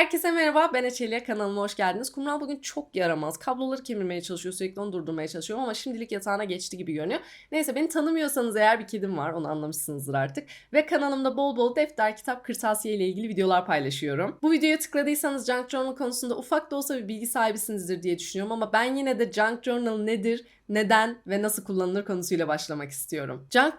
Herkese merhaba ben Eçeliye kanalıma hoş geldiniz. Kumral bugün çok yaramaz. Kabloları kemirmeye çalışıyor sürekli onu durdurmaya çalışıyorum ama şimdilik yatağına geçti gibi görünüyor. Neyse beni tanımıyorsanız eğer bir kedim var onu anlamışsınızdır artık. Ve kanalımda bol bol defter, kitap, kırtasiye ile ilgili videolar paylaşıyorum. Bu videoya tıkladıysanız Junk Journal konusunda ufak da olsa bir bilgi sahibisinizdir diye düşünüyorum ama ben yine de Junk Journal nedir, neden ve nasıl kullanılır konusuyla başlamak istiyorum. Junk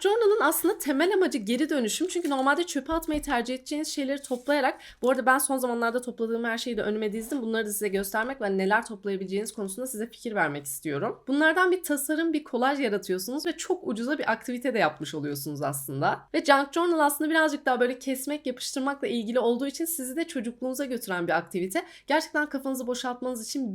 Journal'ın aslında temel amacı geri dönüşüm. Çünkü normalde çöpe atmayı tercih edeceğiniz şeyleri toplayarak, bu arada ben son zamanlarda topladığım her şeyi de önüme dizdim. Bunları da size göstermek ve neler toplayabileceğiniz konusunda size fikir vermek istiyorum. Bunlardan bir tasarım, bir kolaj yaratıyorsunuz ve çok ucuza bir aktivite de yapmış oluyorsunuz aslında. Ve Junk Journal aslında birazcık daha böyle kesmek, yapıştırmakla ilgili olduğu için sizi de çocukluğunuza götüren bir aktivite. Gerçekten kafanızı boşaltmanız için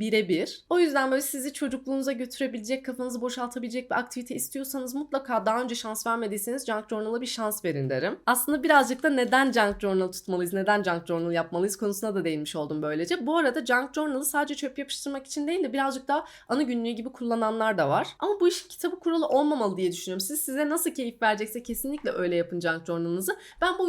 birebir. O yüzden böyle sizi çocukluğunuza götürebilecek, kafanızı boşaltabilecek bir aktivite istiyorsanız mutlaka daha önce şans vermediyseniz Junk Journal'a bir şans verin derim. Aslında birazcık da neden Junk Journal tutmalıyız, neden Junk Journal yapmalıyız konusuna da değinmiş oldum böylece. Bu arada Junk Journal'ı sadece çöp yapıştırmak için değil de birazcık daha anı günlüğü gibi kullananlar da var. Ama bu işin kitabı kuralı olmamalı diye düşünüyorum. Siz size nasıl keyif verecekse kesinlikle öyle yapın Junk Journal'ınızı. Ben bu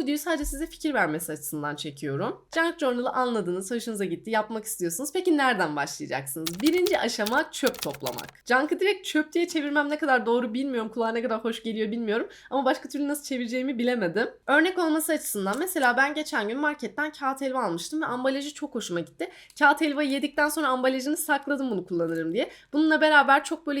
videoyu sadece size fikir vermesi açısından çekiyorum. Junk Journal'ı anladınız, hoşunuza gitti, yapmak istiyorsunuz. Peki nereden başlayacaksınız? Birinci aşama çöp toplamak. Junk'ı direkt çöp diye çevirmem ne kadar doğru bilmiyorum. Kulağa ne kadar hoş geliyor bilmiyorum. Ama başka türlü nasıl çevireceğimi bilemedim. Örnek olması açısından mesela ben geçen gün marketten kağıt helva almıştım ve ambalajı çok hoşuma gitti. Kağıt helvayı yedikten sonra ambalajını sakladım bunu kullanırım diye. Bununla beraber çok böyle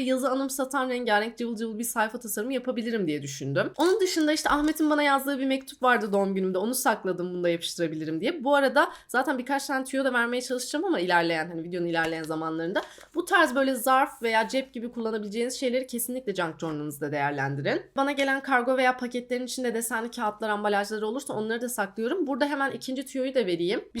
yazı anımsatan rengarenk cıvıl cıvıl bir sayfa tasarımı yapabilirim diye düşündüm. Onun dışında işte Ahmet'in bana yazdığı bir mektup vardı doğum günümde. Onu sakladım bunu da yapıştırabilirim diye. Bu arada zaten birkaç tane tüyo da vermeye çalışacağım ama ilerleyen hani videonun ilerleyen zamanlarında. Bu tarz böyle zarf veya cep gibi kullanabileceğiniz şeyleri kesinlikle junk journal'ınızda değerlendirin. Bana gelen kargo veya paketlerin içinde desenli kağıtlar, ambalajları olursa onları da saklıyorum. Burada hemen ikinci tüyoyu da vereyim. Bir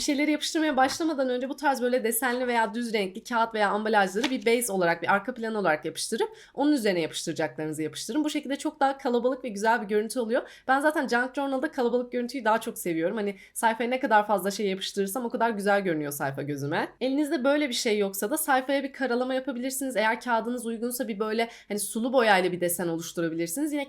şeyleri yapıştırmaya başlamadan önce bu tarz böyle desenli veya düz renkli kağıt veya ambalajları bir base olarak, bir arka plan olarak yapıştırıp onun üzerine yapıştıracaklarınızı yapıştırın. Bu şekilde çok daha kalabalık ve güzel bir görüntü oluyor. Ben zaten junk journal'da kalabalık görüntüyü daha çok seviyorum. Hani sayfaya ne kadar fazla şey yapıştırırsam o kadar güzel görünüyor sayfa gözüme. Elinizde böyle bir şey yoksa da sayfaya bir karalama yapabilirsiniz. Eğer kağıdınız uygunsa bir böyle hani sulu boyayla bir desen oluşturabilirsiniz. Yine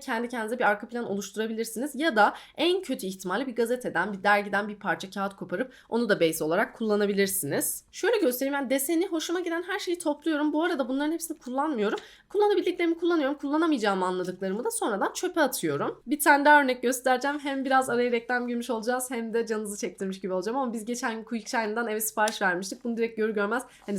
kendi kendinize bir arka plan oluşturabilirsiniz. Ya da en kötü ihtimalle bir gazeteden, bir dergiden bir parça kağıt koparıp onu da base olarak kullanabilirsiniz. Şöyle göstereyim ben deseni hoşuma giden her şeyi topluyorum. Bu arada bunların hepsini kullanmıyorum. Kullanabildiklerimi kullanıyorum. Kullanamayacağımı anladıklarımı da sonradan çöpe atıyorum. Bir tane daha örnek göstereceğim. Hem biraz araya reklam girmiş olacağız hem de canınızı çektirmiş gibi olacağım ama biz geçen gün Quick Shine'dan eve sipariş vermiştik. Bunu direkt görür görmez hani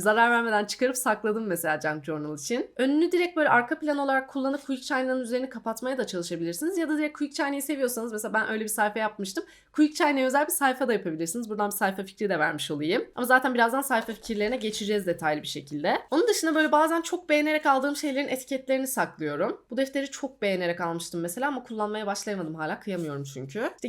zarar vermeden çıkarıp sakladım mesela Junk Journal için. Önünü direkt böyle arka plan olarak kullanıp Quick China'nın üzerini kapatmaya da çalışabilirsiniz. Ya da direkt Quick China'yı seviyorsanız mesela ben öyle bir sayfa yapmıştım. Quick China'ya özel bir sayfa da yapabilirsiniz. Buradan bir sayfa fikri de vermiş olayım. Ama zaten birazdan sayfa fikirlerine geçeceğiz detaylı bir şekilde. Onun dışında böyle bazen çok beğenerek aldığım şeylerin etiketlerini saklıyorum. Bu defteri çok beğenerek almıştım mesela ama kullanmaya başlayamadım hala. Kıyamıyorum çünkü. İşte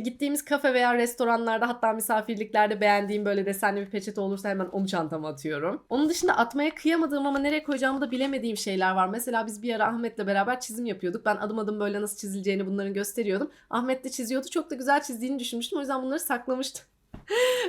gittiğimiz kafe veya restoranlarda hatta misafirliklerde beğendiğim böyle desenli bir peçete olursa hemen onu çantama atıyorum. Onun dışında atmaya kıyamadığım ama nereye koyacağımı da bilemediğim şeyler var. Mesela biz bir ara Ahmet'le beraber çizim yapıyorduk. Ben adım adım böyle nasıl çizileceğini bunların gösteriyordum. Ahmet de çiziyordu. Çok da güzel çizdiğini düşünmüştüm. O yüzden bunları saklamıştım.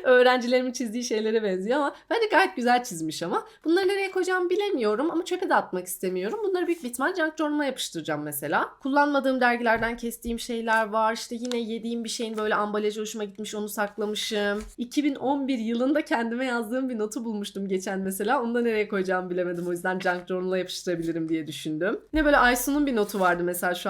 Öğrencilerimin çizdiği şeylere benziyor ama bence gayet güzel çizmiş ama. Bunları nereye koyacağımı bilemiyorum ama çöpe de atmak istemiyorum. Bunları büyük bir ihtimal junk journal'a yapıştıracağım mesela. Kullanmadığım dergilerden kestiğim şeyler var. İşte yine yediğim bir şeyin böyle ambalajı hoşuma gitmiş onu saklamışım. 2011 yılında kendime yazdığım bir notu bulmuştum geçen mesela. Onu da nereye koyacağımı bilemedim. O yüzden junk journal'a yapıştırabilirim diye düşündüm. Yine böyle Aysun'un bir notu vardı mesela şu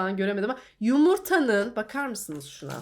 an göremedim ama yumurtanın bakar mısınız şuna?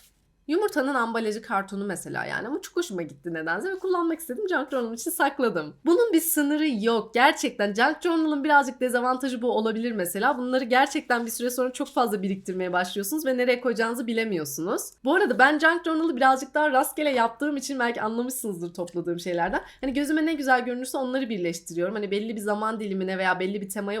Yumurtanın ambalajı kartonu mesela yani ama çok hoşuma gitti nedense ve kullanmak istedim Junk Journal için sakladım. Bunun bir sınırı yok. Gerçekten Junk Journal'ın birazcık dezavantajı bu olabilir mesela. Bunları gerçekten bir süre sonra çok fazla biriktirmeye başlıyorsunuz ve nereye koyacağınızı bilemiyorsunuz. Bu arada ben Junk Journal'ı birazcık daha rastgele yaptığım için belki anlamışsınızdır topladığım şeylerden. Hani gözüme ne güzel görünürse onları birleştiriyorum. Hani belli bir zaman dilimine veya belli bir temaya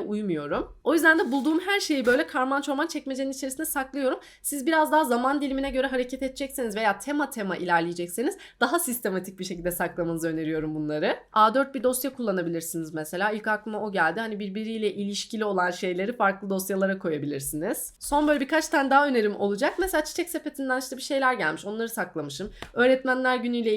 uymuyorum. O yüzden de bulduğum her şeyi böyle karman çorman çekmecenin içerisine saklıyorum. Siz biraz daha zaman dilimine göre hareket edecekseniz veya tema tema ilerleyecekseniz daha sistematik bir şekilde saklamanızı öneriyorum bunları. A4 bir dosya kullanabilirsiniz mesela. İlk aklıma o geldi. Hani birbiriyle ilişkili olan şeyleri farklı dosyalara koyabilirsiniz. Son böyle birkaç tane daha önerim olacak. Mesela çiçek sepetinden işte bir şeyler gelmiş. Onları saklamışım. Öğretmenler günüyle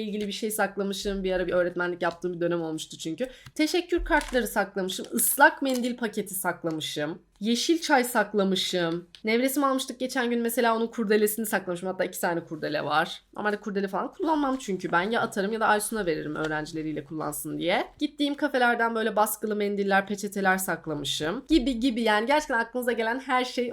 ilgili bir şey saklamışım. Bir ara bir öğretmenlik yaptığım bir dönem olmuştu çünkü. Teşekkür kartları saklamışım. Islak mendil paketi saklamışım. Yeşil çay saklamışım. Nevresim almıştık geçen gün mesela onun kurdelesini saklamışım. Hatta iki tane kurdele var. Normalde kurdele falan kullanmam çünkü ben ya atarım ya da Aysun'a veririm öğrencileriyle kullansın diye. Gittiğim kafelerden böyle baskılı mendiller, peçeteler saklamışım. Gibi gibi yani gerçekten aklınıza gelen her şey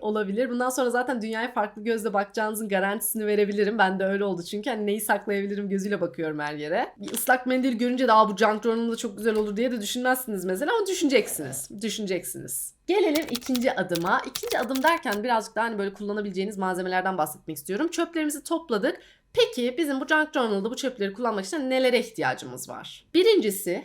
olabilir. Bundan sonra zaten dünyaya farklı gözle bakacağınızın garantisini verebilirim. Ben de öyle oldu çünkü hani neyi saklayabilirim gözüyle bakıyorum her yere. Bir ıslak mendil görünce de Aa, bu junk journal'da çok güzel olur diye de düşünmezsiniz mesela ama düşüneceksiniz. Düşüneceksiniz. Gelelim ikinci adıma. İkinci adım derken birazcık daha hani böyle kullanabileceğiniz malzemelerden bahsetmek istiyorum. Çöplerimizi topladık. Peki bizim bu junk journal'da bu çöpleri kullanmak için nelere ihtiyacımız var? Birincisi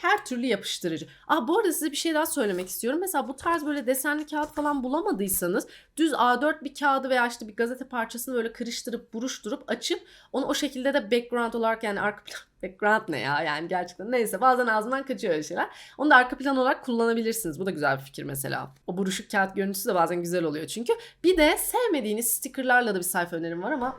her türlü yapıştırıcı. Aa bu arada size bir şey daha söylemek istiyorum. Mesela bu tarz böyle desenli kağıt falan bulamadıysanız düz A4 bir kağıdı veya işte bir gazete parçasını böyle kırıştırıp buruşturup açıp onu o şekilde de background olarak yani arka plan background ne ya yani gerçekten neyse bazen ağzımdan kaçıyor öyle şeyler. Onu da arka plan olarak kullanabilirsiniz. Bu da güzel bir fikir mesela. O buruşuk kağıt görüntüsü de bazen güzel oluyor çünkü. Bir de sevmediğiniz stickerlarla da bir sayfa önerim var ama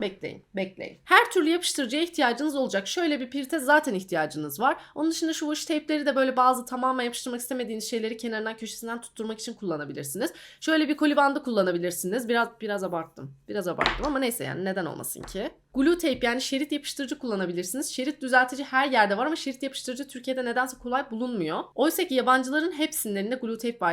bekleyin, bekleyin. Her türlü yapıştırıcıya ihtiyacınız olacak. Şöyle bir pirte zaten ihtiyacınız var. Onun dışında şu washi tape'leri de böyle bazı tamamen yapıştırmak istemediğiniz şeyleri kenarından köşesinden tutturmak için kullanabilirsiniz. Şöyle bir koli bandı kullanabilirsiniz. Biraz biraz abarttım. Biraz abarttım ama neyse yani neden olmasın ki. Glue tape yani şerit yapıştırıcı kullanabilirsiniz. Şerit düzeltici her yerde var ama şerit yapıştırıcı Türkiye'de nedense kolay bulunmuyor. Oysa ki yabancıların hepsinin elinde glue tape var.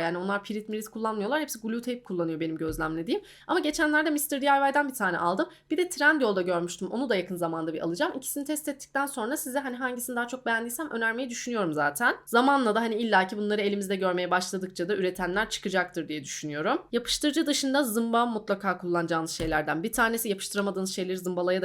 Yani onlar pirit mirit kullanmıyorlar. Hepsi glue tape kullanıyor benim gözlemlediğim. Ama geçenlerde Mr. DIY'den bir tane aldım. Bir de Trendyol'da görmüştüm. Onu da yakın zamanda bir alacağım. İkisini test ettikten sonra size hani hangisini daha çok beğendiysem önermeyi düşünüyorum zaten. Zamanla da hani illaki bunları elimizde görmeye başladıkça da üretenler çıkacaktır diye düşünüyorum. Yapıştırıcı dışında zımba mutlaka kullanacağınız şeylerden. Bir tanesi yapıştıramadığınız şeyleri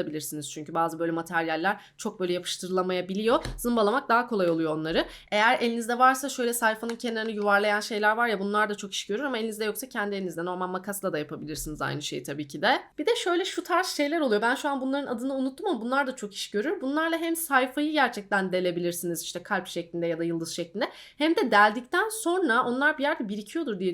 zımbalayabilirsiniz çünkü bazı böyle materyaller çok böyle yapıştırılamayabiliyor. Zımbalamak daha kolay oluyor onları. Eğer elinizde varsa şöyle sayfanın kenarını yuvarlayan şeyler var ya bunlar da çok iş görür ama elinizde yoksa kendi elinizde normal makasla da yapabilirsiniz aynı şeyi tabii ki de. Bir de şöyle şu tarz şeyler oluyor. Ben şu an bunların adını unuttum ama bunlar da çok iş görür. Bunlarla hem sayfayı gerçekten delebilirsiniz işte kalp şeklinde ya da yıldız şeklinde. Hem de deldikten sonra onlar bir yerde birikiyordur diye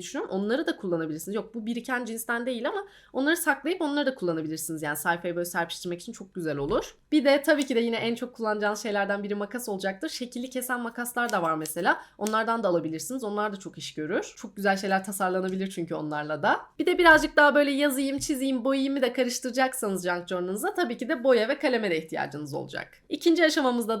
düşünüyorum. Onları da kullanabilirsiniz. Yok bu biriken cinsten değil ama onları saklayıp onları da kullanabilirsiniz. Yani sayfayı böyle serpiştirmek için çok güzel olur. Bir de tabii ki de yine en çok kullanacağınız şeylerden biri makas olacaktır. Şekilli kesen makaslar da var mesela. Onlardan da alabilirsiniz. Onlar da çok iş görür. Çok güzel şeyler tasarlanabilir çünkü onlarla da. Bir de birazcık daha böyle yazayım, çizeyim, boyayımı da karıştıracaksanız junk journal'ınıza tabii ki de boya ve kaleme de ihtiyacınız olacak. İkinci aşamamızda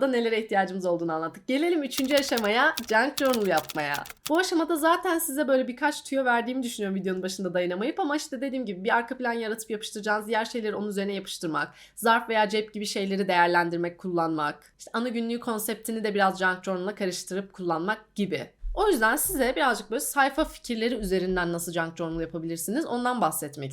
da nelere ihtiyacımız olduğunu anlattık. Gelelim üçüncü aşamaya junk journal yapmaya. Bu aşamada zaten size böyle birkaç tüyo verdiğimi düşünüyorum videonun başında dayanamayıp ama işte dediğim gibi bir arka plan yaratıp yapıştıracağınız diğer şeyleri onun üzerine yapıştırmak, zarf veya cep gibi şeyleri değerlendirmek, kullanmak, işte ana günlüğü konseptini de biraz junk journal'a karıştırıp kullanmak gibi. O yüzden size birazcık böyle sayfa fikirleri üzerinden nasıl junk journal yapabilirsiniz ondan bahsetmek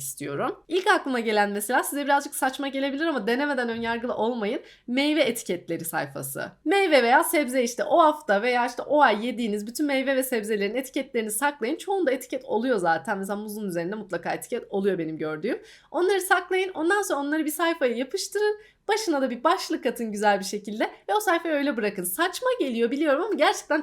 istiyorum. İlk aklıma gelen mesela size birazcık saçma gelebilir ama denemeden önyargılı olmayın. Meyve etiketleri sayfası. Meyve veya sebze işte o hafta veya işte o ay yediğiniz bütün meyve ve sebzelerin etiketlerini saklayın. Çoğunda etiket oluyor zaten. Mesela muzun üzerinde mutlaka etiket oluyor benim gördüğüm. Onları saklayın. Ondan sonra onları bir sayfaya yapıştırın. Başına da bir başlık atın güzel bir şekilde ve o sayfayı öyle bırakın. Saçma geliyor biliyorum ama gerçekten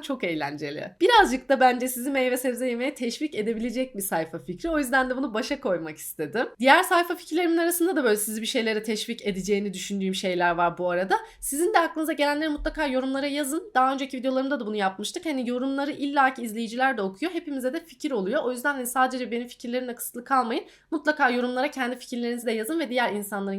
çok eğlenceli. Birazcık da bence sizi meyve sebze yemeye teşvik edebilecek bir sayfa fikri. O yüzden de bunu başa koymak istedim. Diğer sayfa fikirlerimin arasında da böyle sizi bir şeylere teşvik edeceğini düşündüğüm şeyler var bu arada. Sizin de aklınıza gelenleri mutlaka yorumlara yazın. Daha önceki videolarımda da bunu yapmıştık. Hani yorumları illaki izleyiciler de okuyor. Hepimize de fikir oluyor. O yüzden hani sadece benim fikirlerimle kısıtlı kalmayın. Mutlaka yorumlara kendi fikirlerinizi de yazın ve diğer insanların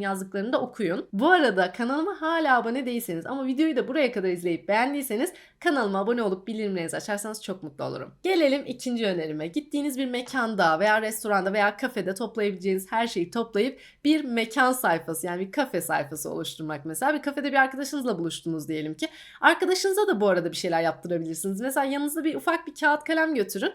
yazdıklarını da okuyun. Bu arada kanalıma hala abone değilseniz ama videoyu da buraya kadar izleyip beğendiyseniz kanalıma abone olup bildirimlerinizi açarsanız çok mutlu olurum. Gelelim ikinci önerime. Gittiğiniz bir mekanda veya restoranda veya kafede toplayabileceğiniz her şeyi toplayıp bir mekan sayfası yani bir kafe sayfası oluşturmak mesela. Bir kafede bir arkadaşınızla buluştunuz diyelim ki. Arkadaşınıza da bu arada bir şeyler yaptırabilirsiniz. Mesela yanınızda bir ufak bir kağıt kalem götürün.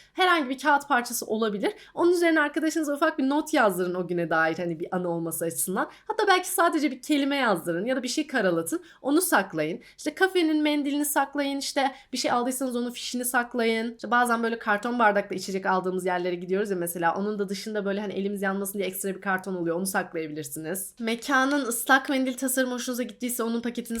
Herhangi bir kağıt parçası olabilir. Onun üzerine arkadaşınıza ufak bir not yazdırın o güne dair hani bir anı olması açısından. Hatta belki sadece bir kelime yazdırın ya da bir şey karalatın. Onu saklayın. İşte kafenin mendilini saklayın. İşte bir şey aldıysanız onun fişini saklayın. İşte bazen böyle karton bardakla içecek aldığımız yerlere gidiyoruz ya mesela. Onun da dışında böyle hani elimiz yanmasın diye ekstra bir karton oluyor. Onu saklayabilirsiniz. Mekanın ıslak mendil tasarımı hoşunuza gittiyse onun paketini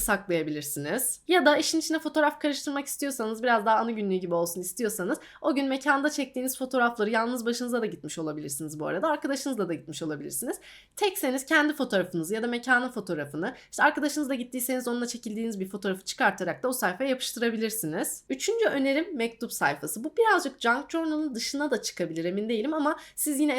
saklayabilirsiniz. Ya da işin içine fotoğraf karıştırmak istiyorsanız biraz daha anı günlüğü gibi olsun istiyorsanız o gün mekanda çektiğiniz fotoğrafları yalnız başınıza da gitmiş olabilirsiniz bu arada. Arkadaşınızla da gitmiş olabilirsiniz. Tekseniz kendi fotoğrafınızı ya da mekanın fotoğrafını fotoğrafını. İşte arkadaşınızla gittiyseniz onunla çekildiğiniz bir fotoğrafı çıkartarak da o sayfaya yapıştırabilirsiniz. Üçüncü önerim mektup sayfası. Bu birazcık junk journal'ın dışına da çıkabilir emin değilim ama siz yine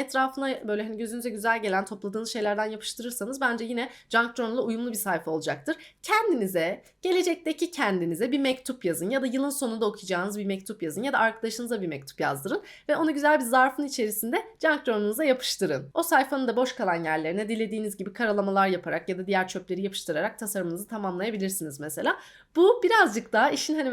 etrafına böyle hani gözünüze güzel gelen topladığınız şeylerden yapıştırırsanız bence yine junk journal'la uyumlu bir sayfa olacaktır. Kendinize, gelecekteki kendinize bir mektup yazın ya da yılın sonunda okuyacağınız bir mektup yazın ya da arkadaşınıza bir mektup yazdırın ve onu güzel bir zarfın içerisinde junk journal'ınıza yapıştırın. O sayfanın da boş kalan yerlerine dilediğiniz gibi karalamalar yaparak ya da diğer çöpleri yapıştırarak tasarımınızı tamamlayabilirsiniz mesela. Bu birazcık daha işin hani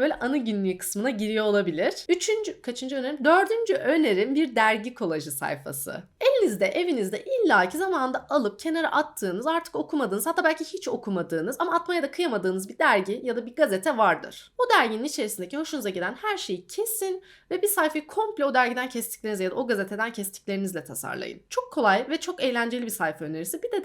böyle anı günlüğü kısmına giriyor olabilir. Üçüncü, kaçıncı önerim? Dördüncü önerim bir dergi kolajı sayfası. Elinizde, evinizde illaki zamanında alıp kenara attığınız, artık okumadığınız, hatta belki hiç okumadığınız ama atmaya da kıyamadığınız bir dergi ya da bir gazete vardır. O derginin içerisindeki hoşunuza giden her şeyi kesin ve bir sayfayı komple o dergiden kestiklerinizle ya da o gazeteden kestiklerinizle tasarlayın. Çok kolay ve çok eğlenceli bir sayfa önerisi. Bir de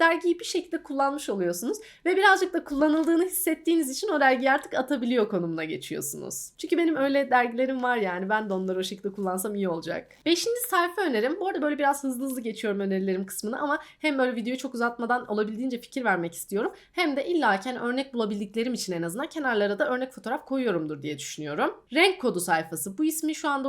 dergiyi bir şekilde kullanmış oluyorsunuz ve birazcık da kullanıldığını hissettiğiniz için o dergiyi artık atabiliyor konumuna geçiyorsunuz. Çünkü benim öyle dergilerim var yani ben de onları o şekilde kullansam iyi olacak. Beşinci sayfa önerim. Bu arada böyle biraz hızlı hızlı geçiyorum önerilerim kısmını ama hem böyle videoyu çok uzatmadan olabildiğince fikir vermek istiyorum. Hem de illaki örnek bulabildiklerim için en azından kenarlara da örnek fotoğraf koyuyorumdur diye düşünüyorum. Renk kodu sayfası. Bu ismi şu anda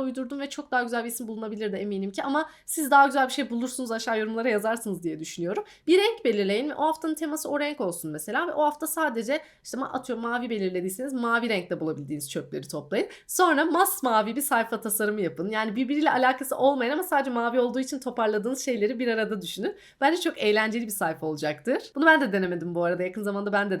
uydurdum ve çok daha güzel bir isim bulunabilir de eminim ki ama siz daha güzel bir şey bulursunuz aşağı yorumlara yazarsınız diye düşünüyorum. Bir renk belirleyin ve o haftanın teması o renk olsun mesela ve o hafta sadece işte atıyorum mavi belirlediyseniz mavi renkte bulabildiğiniz çöpleri toplayın. Sonra masmavi bir sayfa tasarımı yapın. Yani birbiriyle alakası olmayan ama sadece mavi olduğu için toparladığınız şeyleri bir arada düşünün. Bence çok eğlenceli bir sayfa olacaktır. Bunu ben de denemedim bu arada. Yakın zamanda ben de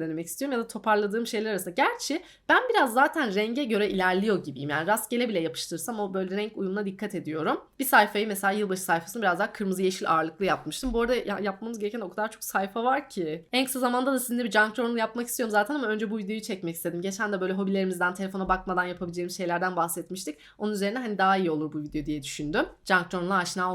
denemek istiyorum ya da toparladığım şeyler arasında. Gerçi ben biraz zaten renge göre ilerliyor gibiyim. Yani rastgele bile yapıştırsam o böyle renk uyumuna dikkat ediyorum. Bir sayfayı mesela yılbaşı sayfasını biraz daha kırmızı yeşil ağırlıklı yapmıştım. Bu arada ya- yapmamız gereken o kadar çok sayfa var ki. En kısa zamanda da sizinle bir junk journal yapmak istiyorum zaten ama önce bu videoyu çekmek istedim. Geçen de böyle hobilerimizden, telefona bakmadan yapabileceğimiz şeylerden bahsetmiştik. Onun üzerine hani daha iyi olur bu video diye düşündüm. Junk journal'a aşina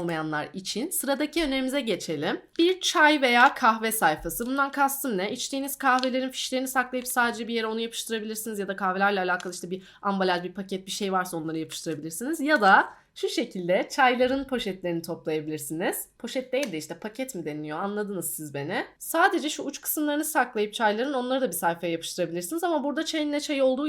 olmayanlar için. Sıradaki önerimize geçelim. Bir çay veya kahve sayfası. Bundan kastım ne? İçtiğiniz kahvelerin fişlerini saklayıp sadece bir yere onu yapıştırabilirsiniz ya da kahvelerle alakalı işte bir ambalaj, bir paket bir şey varsa onları yapıştırabilirsiniz. Ya da şu şekilde çayların poşetlerini toplayabilirsiniz. Poşet değil de işte paket mi deniliyor anladınız siz beni. Sadece şu uç kısımlarını saklayıp çayların onları da bir sayfaya yapıştırabilirsiniz ama burada çayın ne çay olduğu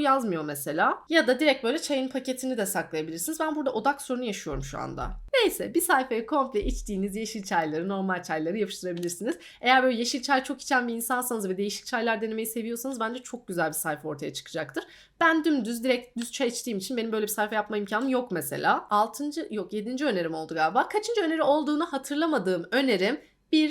yazmıyor mesela. Ya da direkt böyle çayın paketini de saklayabilirsiniz. Ben burada odak sorunu yaşıyorum şu anda. Neyse bir sayfaya komple içtiğiniz yeşil çayları, normal çayları yapıştırabilirsiniz. Eğer böyle yeşil çay çok içen bir insansanız ve değişik çaylar denemeyi seviyorsanız bence çok güzel bir sayfa ortaya çıkacaktır. Ben dümdüz direkt düz çay içtiğim için benim böyle bir sayfa yapma imkanım yok mesela. Altıncı yok yedinci önerim oldu galiba. Kaçıncı öneri olduğunu hatırlamadığım önerim bir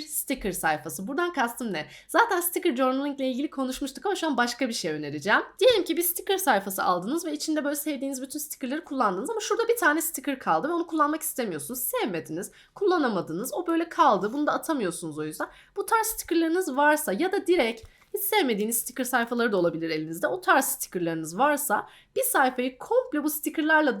sticker sayfası. Buradan kastım ne? Zaten sticker journaling ile ilgili konuşmuştuk ama şu an başka bir şey önereceğim. Diyelim ki bir sticker sayfası aldınız ve içinde böyle sevdiğiniz bütün stickerları kullandınız ama şurada bir tane sticker kaldı ve onu kullanmak istemiyorsunuz. Sevmediniz, kullanamadınız. O böyle kaldı. Bunu da atamıyorsunuz o yüzden. Bu tarz stickerlarınız varsa ya da direkt hiç sevmediğiniz sticker sayfaları da olabilir elinizde. O tarz stickerlarınız varsa bir sayfayı komple bu stickerlarla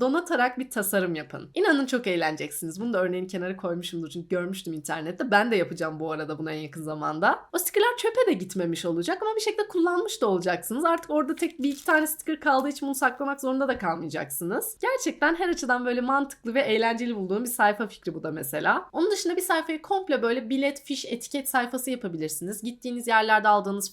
donatarak bir tasarım yapın. İnanın çok eğleneceksiniz. Bunu da örneğin kenara koymuşumdur çünkü görmüştüm internette. Ben de yapacağım bu arada buna en yakın zamanda. O stickerlar çöpe de gitmemiş olacak ama bir şekilde kullanmış da olacaksınız. Artık orada tek bir iki tane sticker kaldığı için bunu saklamak zorunda da kalmayacaksınız. Gerçekten her açıdan böyle mantıklı ve eğlenceli bulduğum bir sayfa fikri bu da mesela. Onun dışında bir sayfayı komple böyle bilet, fiş, etiket sayfası yapabilirsiniz. Gittiğiniz yerlerde aldığınız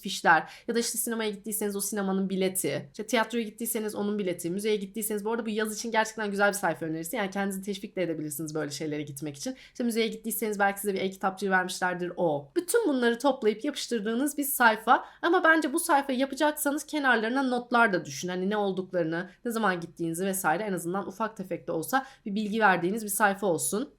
fişler ya da işte sinemaya gittiyseniz o sinemanın bileti, işte tiyatroya gittiyseniz onun bileti, müzeye gittiyseniz bu arada bu yaz için gerçekten güzel bir sayfa önerisi. Yani kendinizi teşvik de edebilirsiniz böyle şeylere gitmek için. İşte müzeye gittiyseniz belki size bir e-kitapçığı vermişlerdir o. Bütün bunları toplayıp yapıştırdığınız bir sayfa ama bence bu sayfayı yapacaksanız kenarlarına notlar da düşün. Hani ne olduklarını, ne zaman gittiğinizi vesaire en azından ufak tefek de olsa bir bilgi verdiğiniz bir sayfa olsun.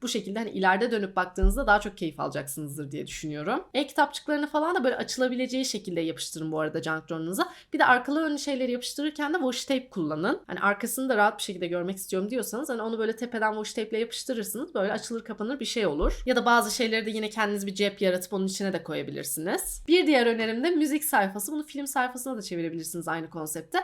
Bu şekilde hani ileride dönüp baktığınızda daha çok keyif alacaksınızdır diye düşünüyorum. E-kitapçıklarını falan da böyle açılabileceği şekilde yapıştırın bu arada junk journal'ınıza. Bir de arkalı önlü şeyleri yapıştırırken de washi tape kullanın. Hani arkasını da rahat bir şekilde görmek istiyorum diyorsanız hani onu böyle tepeden washi tape ile yapıştırırsınız. Böyle açılır kapanır bir şey olur. Ya da bazı şeyleri de yine kendiniz bir cep yaratıp onun içine de koyabilirsiniz. Bir diğer önerim de müzik sayfası. Bunu film sayfasına da çevirebilirsiniz aynı konsepte.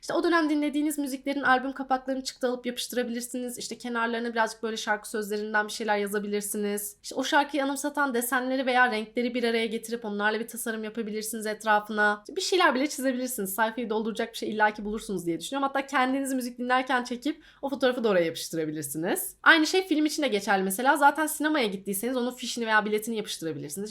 İşte o dönem dinlediğiniz müziklerin albüm kapaklarını çıktı alıp yapıştırabilirsiniz. İşte kenarlarına birazcık böyle şarkı sözlerinden bir şeyler yazabilirsiniz. İşte o şarkıyı anımsatan desenleri veya renkleri bir araya getirip onlarla bir tasarım yapabilirsiniz etrafına. Bir şeyler bile çizebilirsiniz. Sayfayı dolduracak bir şey illaki bulursunuz diye düşünüyorum. Hatta da kendinizi müzik dinlerken çekip o fotoğrafı da oraya yapıştırabilirsiniz. Aynı şey film için de geçerli mesela. Zaten sinemaya gittiyseniz onun fişini veya biletini yapıştırabilirsiniz.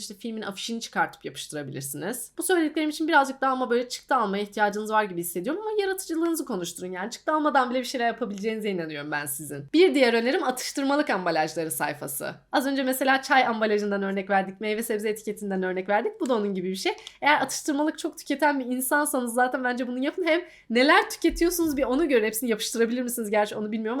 İşte filmin afişini çıkartıp yapıştırabilirsiniz. Bu söylediklerim için birazcık daha ama böyle çıktı almaya ihtiyacınız var gibi hissediyorum ama yaratıcılığınızı konuşturun. Yani çıktı almadan bile bir şeyler yapabileceğinize inanıyorum ben sizin. Bir diğer önerim atıştırmalık ambalajları sayfası. Az önce mesela çay ambalajından örnek verdik, meyve sebze etiketinden örnek verdik. Bu da onun gibi bir şey. Eğer atıştırmalık çok tüketen bir insansanız zaten bence bunu yapın. Hem neler tüketiyorsunuz bir onu görün. Hepsini yapıştırabilir misiniz? Gerçi onu bilmiyorum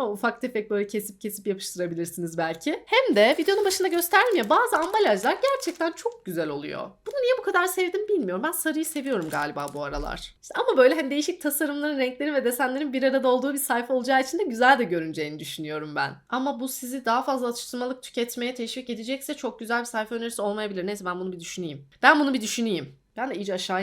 ama ufak tefek böyle kesip kesip yapıştırabilirsiniz belki. Hem de videonun başında gösterdim ya bazı ambalajlar gerçekten çok güzel oluyor. Bunu niye bu kadar sevdim bilmiyorum. Ben sarıyı seviyorum galiba bu aralar. İşte ama böyle hani değişik tasarımların, renklerin ve desenlerin bir arada olduğu bir sayfa olacağı için de güzel de görüneceğini düşünüyorum ben. Ama bu sizi daha fazla atıştırmalık tüketmeye teşvik edecekse çok güzel bir sayfa önerisi olmayabilir. Neyse ben bunu bir düşüneyim. Ben bunu bir düşüneyim. Ben de iyice aşağı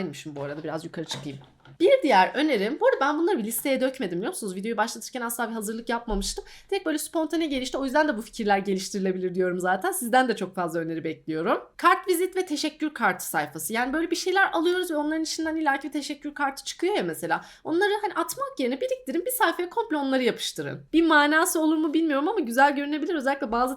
inmişim bu arada. Biraz yukarı çıkayım. Bir diğer önerim, bu arada ben bunları bir listeye dökmedim biliyor musunuz? Videoyu başlatırken asla bir hazırlık yapmamıştım. Tek böyle spontane gelişti. O yüzden de bu fikirler geliştirilebilir diyorum zaten. Sizden de çok fazla öneri bekliyorum. Kart vizit ve teşekkür kartı sayfası. Yani böyle bir şeyler alıyoruz ve onların içinden illaki bir teşekkür kartı çıkıyor ya mesela. Onları hani atmak yerine biriktirin bir sayfaya komple onları yapıştırın. Bir manası olur mu bilmiyorum ama güzel görünebilir. Özellikle bazı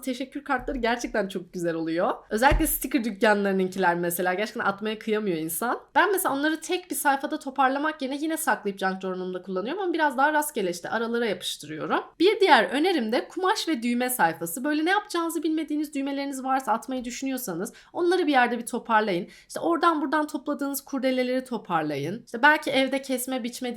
teşekkür kartları gerçekten çok güzel oluyor. Özellikle sticker dükkanlarınınkiler mesela gerçekten atmaya kıyamıyor insan. Ben mesela onları tek bir sayfada toparlamak yerine yine saklayıp junk journal'ımda kullanıyorum ama biraz daha rastgele işte aralara yapıştırıyorum. Bir diğer önerim de kumaş ve düğme sayfası. Böyle ne yapacağınızı bilmediğiniz düğmeleriniz varsa atmayı düşünüyorsanız onları bir yerde bir toparlayın. İşte oradan buradan topladığınız kurdeleleri toparlayın. İşte belki evde kesme, biçme,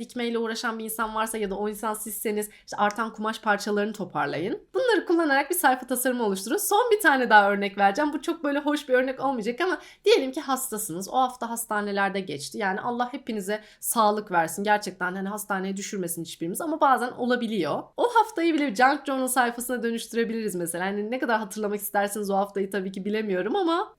dikmeyle uğraşan bir insan varsa ya da o insan sizseniz işte artan kumaş parçalarını toparlayın. Bunları kullanarak bir sayfa tasarımı oluşturun. Son bir tane daha örnek vereceğim. Bu çok böyle hoş bir örnek olmayacak ama diyelim ki hastasınız. O hafta hastanelerde geçti. Yani Allah hepinize sağlık versin. Gerçekten hani hastaneye düşürmesin hiçbirimiz ama bazen olabiliyor. O haftayı bile Junk Journal sayfasına dönüştürebiliriz mesela. Hani ne kadar hatırlamak isterseniz o haftayı tabii ki bilemiyorum ama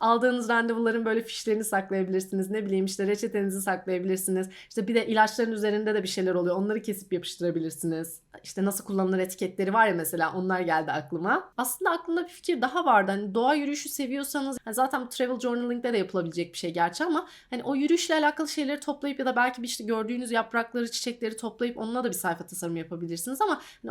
aldığınız randevuların böyle fişlerini saklayabilirsiniz. Ne bileyim işte reçetenizi saklayabilirsiniz. İşte bir de ilaçların üzerinde de bir şeyler oluyor. Onları kesip yapıştırabilirsiniz. İşte nasıl kullanılır etiketleri var ya mesela onlar geldi aklıma. Aslında aklımda bir fikir daha vardı. Hani doğa yürüyüşü seviyorsanız hani zaten travel journaling'de de yapılabilecek bir şey gerçi ama hani o yürüyüşle alakalı şeyleri toplayıp ya da belki bir işte gördüğünüz yaprakları, çiçekleri toplayıp onunla da bir sayfa tasarımı yapabilirsiniz ama hani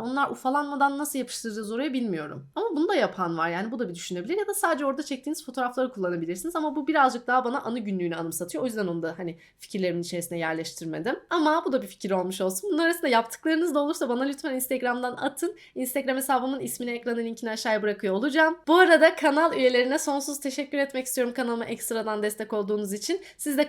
onlar ufalanmadan nasıl yapıştıracağız oraya bilmiyorum. Ama bunu da yapan var yani bu da bir düşünebilir ya da sadece orada çektiğiniz fotoğrafları kullanabilirsiniz ama bu birazcık daha bana anı günlüğünü anımsatıyor. O yüzden onu da hani fikirlerimin içerisine yerleştirmedim. Ama bu da bir fikir olmuş olsun. Bunun arasında yaptıklarınız da olursa bana lütfen Instagram'dan atın. Instagram hesabımın ismini ekranın linkini aşağıya bırakıyor olacağım. Bu arada kanal üyelerine sonsuz teşekkür etmek istiyorum kanalıma ekstradan destek olduğunuz için. Siz de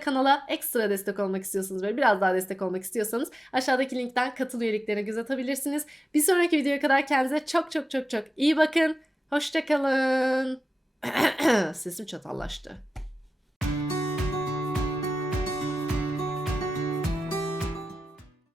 kanala ekstra destek olmak istiyorsanız böyle biraz daha destek olmak istiyorsanız aşağıdaki linkten katıl üyeliklerine göz atabilirsiniz. Bir sonraki videoya kadar kendinize çok çok çok çok iyi bakın. Hoşçakalın. Sesim çatallaştı.